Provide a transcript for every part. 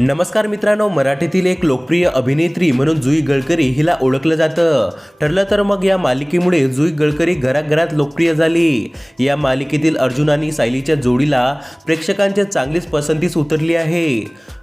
नमस्कार मित्रांनो मराठीतील एक लोकप्रिय अभिनेत्री म्हणून जुई गडकरी हिला ओळखलं जातं. ठरलं तर मग या मालिकेमुळे जुई गडकरी घराघरात लोकप्रिय झाली. या मालिकेतील अर्जुन आणि सायलीच्या जोडीला प्रेक्षकांच्या चांगलीच पसंतीस उतरली आहे.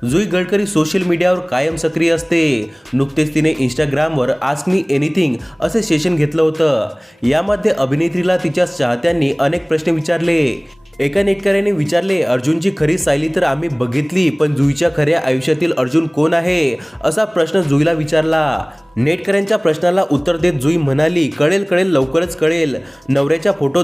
जुई गडकरी सोशल मीडियावर कायम सक्रिय असते. नुकतेच तिने इंस्टाग्रामवर आस्क मी एनिथिंग असे सेशन घेतलं होतं. यामध्ये अभिनेत्रीला तिच्या चाहत्यांनी अनेक प्रश्न विचारले. एका नेटकऱ्याने विचारले अर्जुनची खरी सायली तर आम्ही बघितली पण जुईच्या खऱ्या आयुष्यातील अर्जुन कोण आहे? असा प्रश्न जुईला विचारला. नेटकऱ्यांच्या प्रश्नाला उत्तर देत जुई म्हणाली कळेल कळेल लवकरच कळेल. नवऱ्याचा फोटो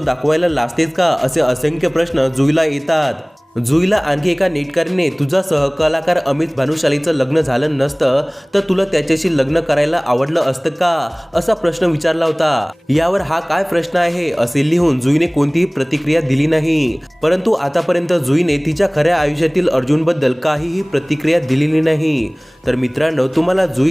दाखवायला लाजतेच का? असे असंख्य प्रश्न जुईला येतात. जुईला आणखी एका नेटकरीने तुझा सहकलाकार अमित भानुशालीचं लग्न झालं नसतं तर तुला त्याच्याशी लग्न करायला आवडलं असतं का? असा प्रश्न विचारला होता. यावर हा काय प्रश्न आहे? असे लिहून जुईने कोणतीही प्रतिक्रिया दिली नाही. परंतु आतापर्यंत जुईने तिच्या खऱ्या आयुष्यातील अर्जुनबद्दल काहीही प्रतिक्रिया दिलेली नाही. तर मित्रांनो तुम्हाला जुई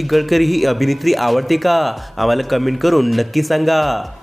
गडकरी ही अभिनेत्री आवडते का? आम्हाला कमेंट करून नक्की सांगा.